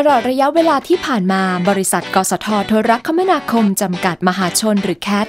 ตลอดระยะเวลาที่ผ่านมาบริษัท กสทโทรคมนาคม จำกัดมหาชนหรือแคท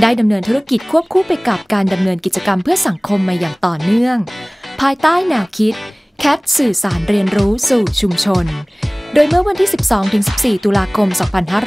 ได้ดำเนินธุรกิจควบคู่ไปกับการดำเนินกิจกรรมเพื่อสังคมมาอย่างต่อเนื่อง ภายใต้แนวคิดแคทสื่อสารเรียนรู้สู่ชุมชน โดยเมื่อวันที่ 12-14 ตุลาคม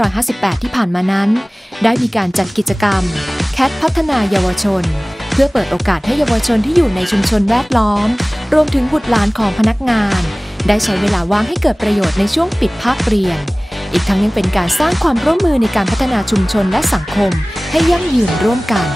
2558 ที่ผ่านมานั้น ได้มีการจัดกิจกรรมแคทพัฒนาเยาวชน เพื่อเปิดโอกาสให้เยาวชนที่อยู่ในชุมชนแวดล้อม รวมถึงบุตรหลานของพนักงาน ได้ใช้เวลาว่างให้เกิดประโยชน์ในช่วงปิดภาคเรียน อีกทั้งยังเป็นการสร้างความร่วมมือในการพัฒนาชุมชนและสังคม ให้ยั่งยืนร่วมกัน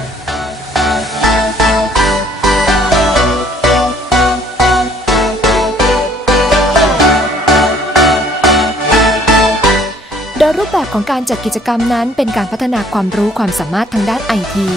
โดยรูปแบบของการจัดกิจกรรมนั้นเป็นการพัฒนาความรู้ความสามารถทางด้านไอที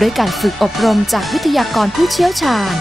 ด้วยการฝึกอบรมจากวิทยากรผู้เชี่ยวชาญ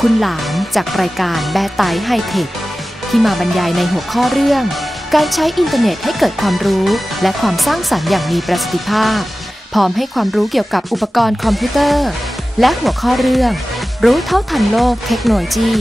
คุณหลานจากรายการแบไตไฮเทค ที่มาบรรยายในหัวข้อเรื่อง การใช้อินเทอร์เน็ตให้เกิดความรู้และความสร้างสรรค์อย่างมีประสิทธิภาพ พร้อมให้ความรู้เกี่ยวกับอุปกรณ์คอมพิวเตอร์ และหัวข้อเรื่อง รู้เท่าทันโลกเทคโนโลยี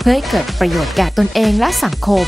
เพื่อให้เกิดประโยชน์แก่ตนเองและสังคม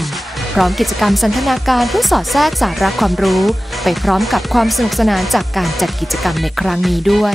พร้อมกิจกรรมสันทนาการเพื่อสอดแทรกสาระความรู้ ไปพร้อมกับความสนุกสนานจากการจัดกิจกรรมในครั้งนี้ด้วย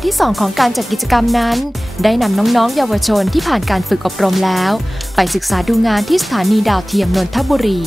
วันที่ 2 ของการจัดกิจกรรมนั้น ได้นำน้องๆ เยาวชนที่ผ่านการฝึกอบรมแล้ว ไปศึกษาดูงานที่สถานีดาวเทียมนนทบุรี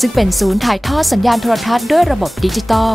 ซึ่งเป็นศูนย์ถ่ายทอดสัญญาณโทรทัศน์ด้วยระบบดิจิตอล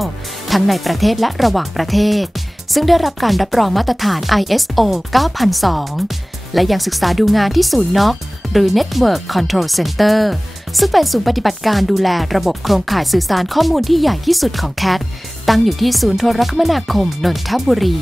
ทั้งในประเทศและระหว่างประเทศ ซึ่งได้รับการรับรองมาตรฐาน ISO 9002 และยังศึกษาดูงานที่ศูนย์น็อกหรือ Network Control Center ซึ่งเป็นศูนย์ปฏิบัติการดูแลระบบโครงข่ายสื่อสารข้อมูลที่ใหญ่ที่สุดของแคทตั้งอยู่ที่ศูนย์โทรคมนาคมนนทบุรี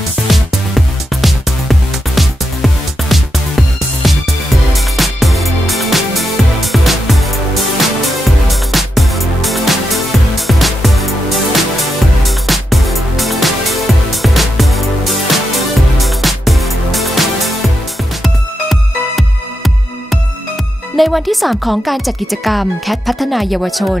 ในวันที่ 3 ของการจัดกิจกรรมแคทพัฒนาเยาวชน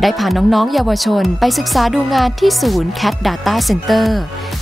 ได้พาน้องๆ เยาวชน ไปศึกษาดูงานที่ศูนย์ Cat Data Center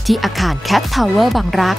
ที่อาคาร Cat Tower บางรัก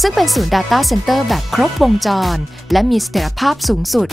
ซึ่งเป็นศูนย์ Data Center แบบครบวงจร และมีเสถียรภาพสูงสุด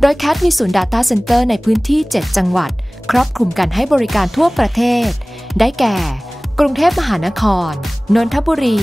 โดย Cat มีศูนย์ Data Center ในพื้นที่ 7 จังหวัด ครอบคลุมกันให้บริการทั่วประเทศ ได้แก่ กรุงเทพมหานคร นนทบุรี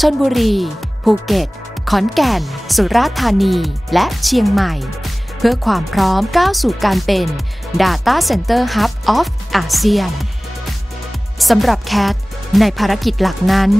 ชนบุรี ภูเก็ต ขอนแก่น สุราษฎร์ธานี และเชียงใหม่ พื่อความพร้อมก้าวสู่การเป็น Data Center Hub of ASEAN สำหรับแคทในภารกิจหลักนั้น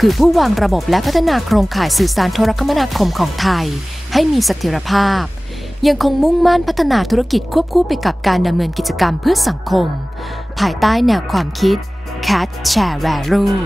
คือผู้วางระบบและพัฒนาโครงข่ายสื่อสารโทรคมนาคมของไทย ให้มีเสถียรภาพ ยังคงมุ่งมั่นพัฒนาธุรกิจควบคู่ไปกับการดำเนินกิจกรรมเพื่อสังคม ภายใต้แนวความคิด Cat Share Value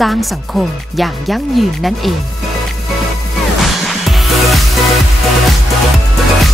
สร้างสังคมอย่างยั่งยืนนั่นเองก็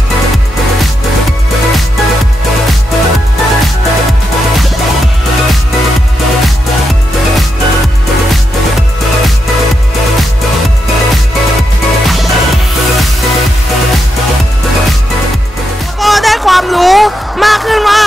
ขึ้นว่า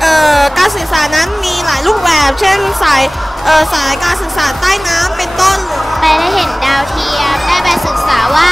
เอ่อการสื่อสารนั้นมีหลายรูปแบบ เช่นสายเอ่อสายการสื่อสารใต้น้ำเป็นต้น ไปได้เห็นดาวเทียมได้ไปศึกษาว่า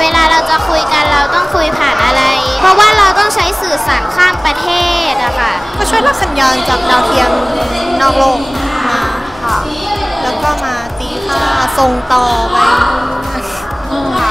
เวลาเราจะคุยกันเราต้องคุยผ่านอะไร เพราะว่าเราต้องใช้สื่อสารข้ามประเทศอะค่ะก็ช่วยรับสัญญาณจากดาวเทียมนอกโลกมาค่ะแล้วก็มาตีค่าส่งต่อไป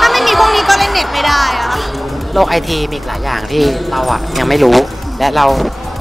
ถ้าไม่มีพวกนี้ก็เล่นเน็ตไม่ได้อะค่ะโลกไอทีมีอีกหลายอย่างที่เราอะยังไม่รู้ และเรา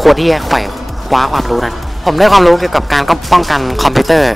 ควรที่จะไขว่คว้าความรู้นั้น ผมได้ความรู้เกี่ยวกับการป้องกันคอมพิวเตอร์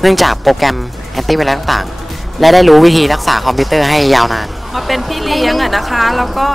เนื่องจากโปรแกรมแอนตี้ไวรัสต่างๆ และได้รู้วิธีรักษาคอมพิวเตอร์ให้ยาวนาน มาเป็นพี่เลี้ยงอะนะคะ แล้วก็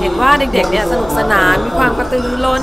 เห็นว่าเด็กๆเนี่ยสนุกสนานมีความกระตือรือร้น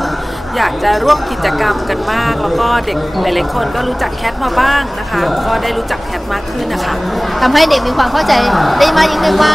อยากจะร่วมกิจกรรมกันมาก แล้วก็เด็กหลายๆคนก็รู้จักแคทมาบ้างนะคะ ก็ได้รู้จักแคทมากขึ้นนะคะทำให้เด็กมีความเข้าใจได้มากยิ่งขึ้นว่า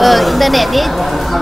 เอออินเทอร์เน็ตนี้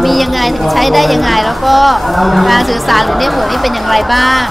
มียังไงถึงใช้ได้ยังไง แล้วก็การสื่อสารหรือเน็ตเวิร์กนี่เป็นอย่างไรบ้าง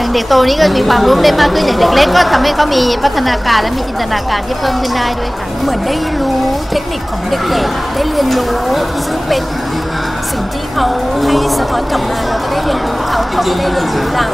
อย่างเด็กโตนี้ก็มีความรู้ได้มากขึ้นอย่างเด็กเล็กก็ทำให้เขามีพัฒนาการและมีจินตนาการที่เพิ่มขึ้นได้ด้วยค่ะเหมือนได้รู้เทคนิคของเด็กๆได้เรียนรู้ซึ่งเป็นสิ่งที่เขาให้สะท้อนกลับมาเราก็ได้เรียนรู้เขาเขาก็ได้เรียนรู้เรา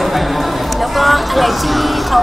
แล้วก็อะไรที่เขา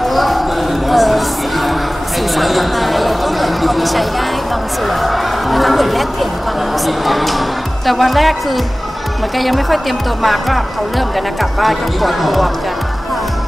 เออสื่อสารกลับมาเราก็เหมือนเอาไปใช้ได้บางส่วนนะคะเหมือนแลกเปลี่ยนความรู้สึกกันแต่วันแรกคือเหมือนกันยังไม่ค่อยเตรียมตัวมาก็เขาเริ่มกันนะกลับบ้านก็กดรวมกัน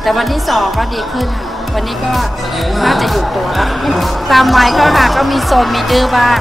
แต่วันที่สองก็ดีขึ้นค่ะ วันนี้ก็น่าจะอยู่ตัวแล้วตามวัยก็ค่ะก็มีโซนมีดื้อบ้าง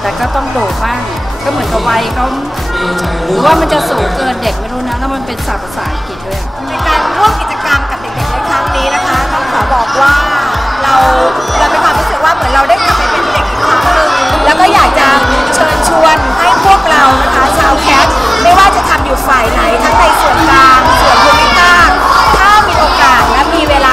แต่ก็ต้องโดดบ้าง ก็เหมือนกับวัยเขาหรือว่ามันจะสูงเกินเด็กไม่รู้นะ แล้วมันเป็นศัพท์ภาษาอังกฤษด้วย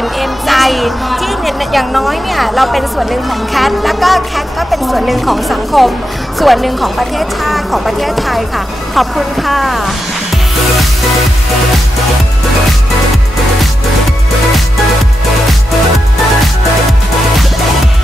อิ่มเอมใจที่อย่างน้อยเนี่ยเราเป็นส่วนหนึ่งของแคทแล้วก็แคทก็เป็นส่วนหนึ่งของสังคม ส่วนหนึ่งของประเทศชาติของประเทศไทยค่ะ ขอบคุณค่ะ